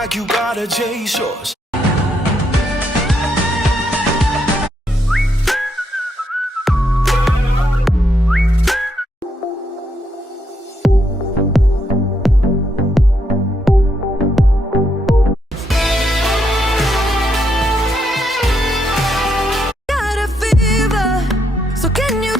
like you gotta chase yours.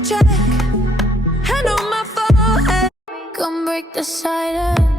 check? Hand on my forehead. Come break the silence.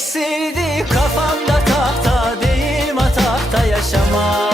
Eksildi. Kafamda tahta değil matahta yaşamak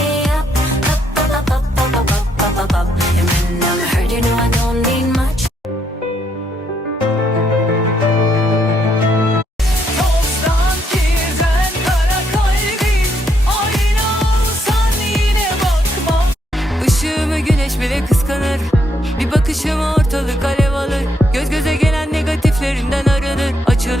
Bakışıma ortalık alev alır. Göz göze gelen negatiflerinden arınır. Açılır.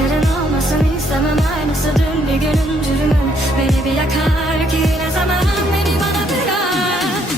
Yarın olmasın istemem aynısı dün bir günün türünü Beni bir yakar ki ne zaman beni bana bırak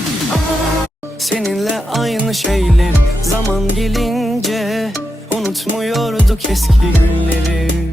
Seninle aynı şeyler zaman gelince Unutmuyorduk eski günleri